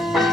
thank you